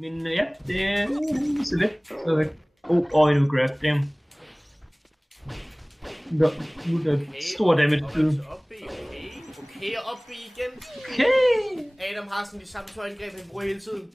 Men ja, det er så let. Stadigvæk. Oh, og endnu grab, damn. Nå, nu er der stor damage så. Okay, og op B igen. Okay! Adam har sådan de samme to angreb, han bruger hele tiden.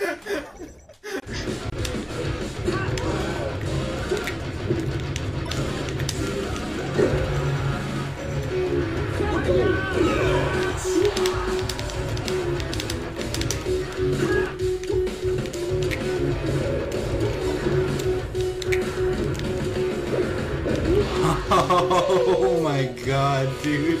god, dude.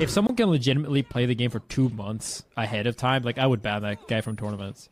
If someone can legitimately play the game for two months ahead of time, like I would ban that guy from tournaments.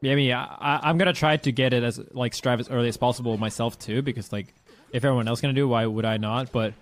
Yeah, I mean, I, I'm gonna try to get it as like strive as early as possible myself too, because like if everyone else gonna do, why would I not? But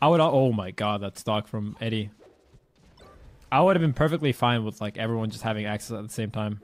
I would. Oh my god, that stock from Eddie. I would have been perfectly fine with like everyone just having access at the same time.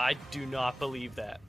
I do not believe that.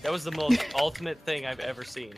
That was the most ultimate thing I've ever seen.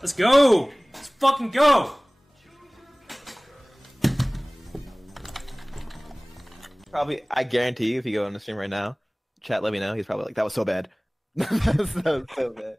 Let's go! Let's fucking go! Probably, I guarantee you, if you go on the stream right now, chat, let me know. He's probably like, "That was so bad." that was so, so bad.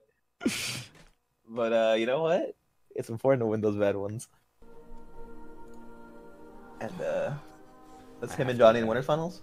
But uh, you know what? It's important to win those bad ones. And uh, that's him and Johnny in winners Funnels.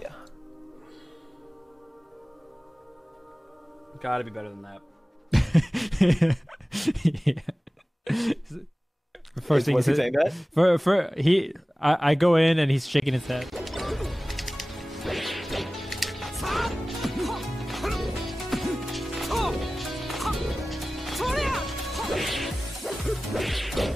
Yeah. Gotta be better than that. Yeah. First thing was he he saying that? For for he, I, I go in and he's shaking his head.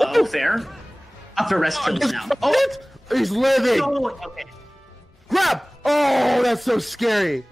Oh, fair. Up for rest kills now. Oh, He's living. no, okay. Grab. Oh, that's so scary.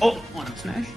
Oh, one smash.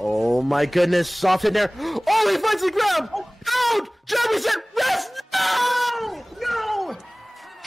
Oh my goodness, soft in there. Oh, he finds the grab. Out. Jeremy said rest. No. No!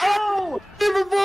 Oh! Unbelievable.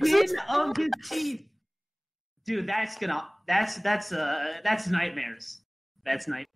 The skin of his teeth. Dude, that's gonna that's that's uh that's nightmares. That's night.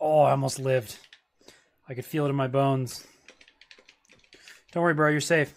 Oh, I almost lived. I could feel it in my bones. Don't worry, bro. You're safe.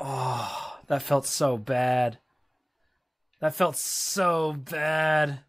Oh, that felt so bad. That felt so bad.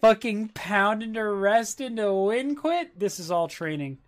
Fucking pound into rest into win quit? This is all training.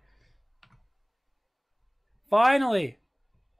Finally,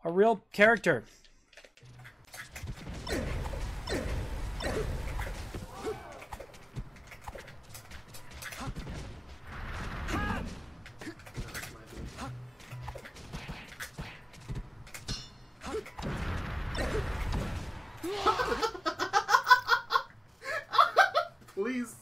a real character.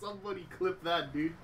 Somebody clip that, dude.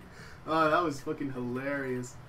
Oh, that was fucking hilarious.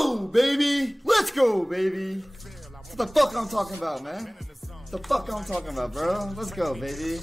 Boom, baby! Let's go, baby! What the fuck I'm talking about, man? What the fuck I'm talking about, bro? Let's go, baby.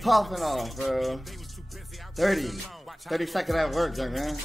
Popping off, bro. 30. 30 second at work, young man.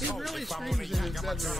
He really screams in his bedroom.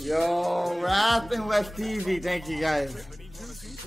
Yo, Wrath and West TV, thank you guys.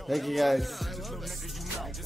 Thank you guys.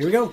Here we go.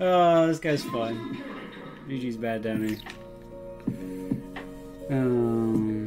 oh, this guy's fun. GG's bad down here. Um,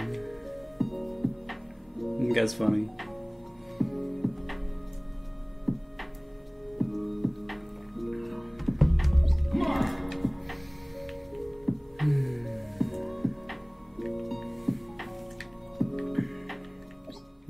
this guy's funny.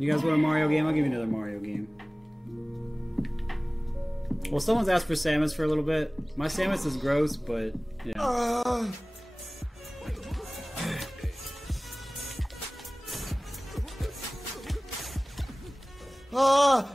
You guys want a Mario game? I'll give you another Mario game. Well, someone's asked for Samus for a little bit. My Samus is gross, but yeah. Uh, Ah,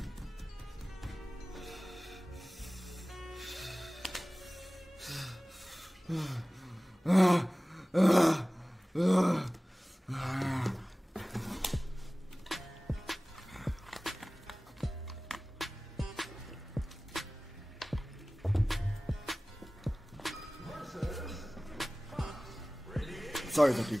Sorry, thank you.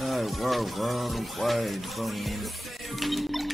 Uh, wow, wow, wide, boom.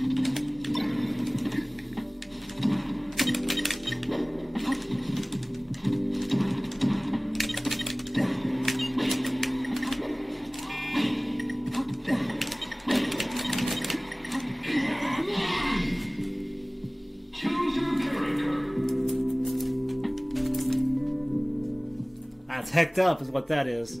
That's hecked up, is what that is.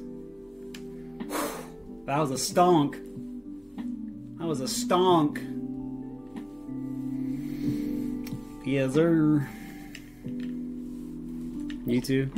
That was a stonk. That was a stonk. Yes, sir. You too?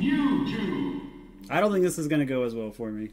I don't think this is gonna go as well for me.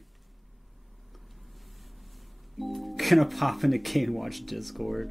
Gonna pop into Game Watch Discord.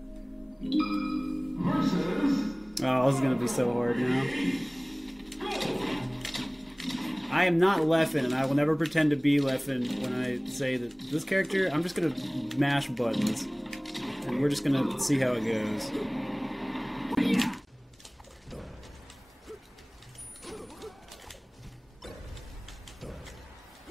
Oh, this is gonna be so hard now. I am not Leffen, and I will never pretend to be Leffen when I say that this character, I'm just gonna mash buttons. And we're just gonna see how it goes.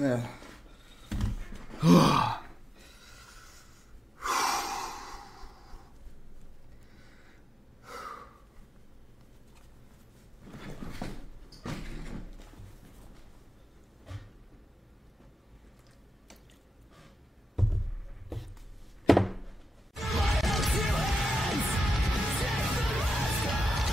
Yeah.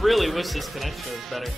really wish this connection was better.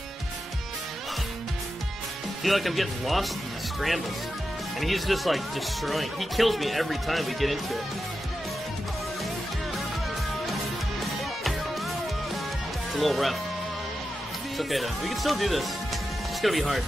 I feel like I'm getting lost in the scrambles. And he's just like destroying. He kills me every time we get into it. It's a little rough. It's okay though. We can still do this. It's gonna be hard.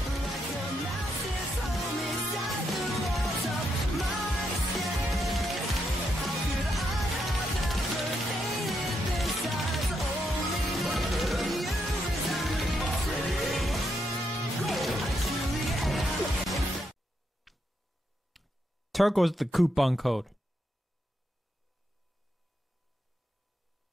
Turco's the coupon code.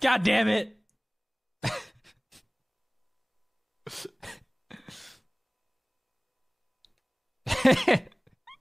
God damn it.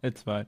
It's fine.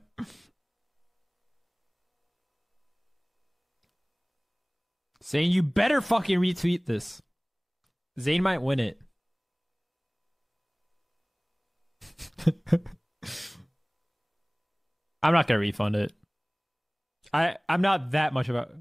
Saying you better fucking retweet this. Zain might win it. I'm not gonna refund it. I I'm not that much about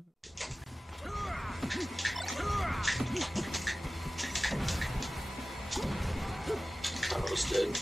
Almost dead.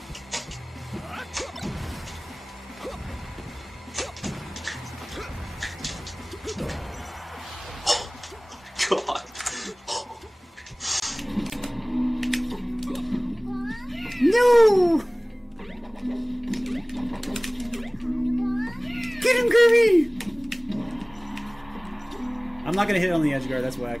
Not gonna hit it on the edge guard, that's whack.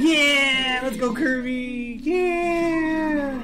Yeah! Let's go, Kirby! Yeah!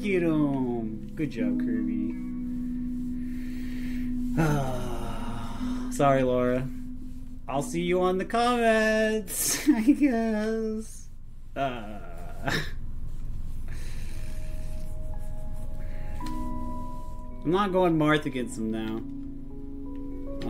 Get him! Good job, Kirby. Sorry, Laura. I'll see you on the comments, I guess. Uh. I'm not going Marth against him now.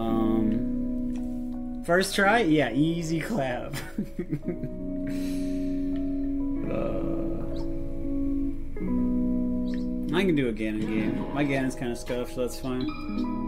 Um, first try, yeah, easy clap. Uh, I can do a Ganon game. My Ganon's kind of scuffed, so that's fine.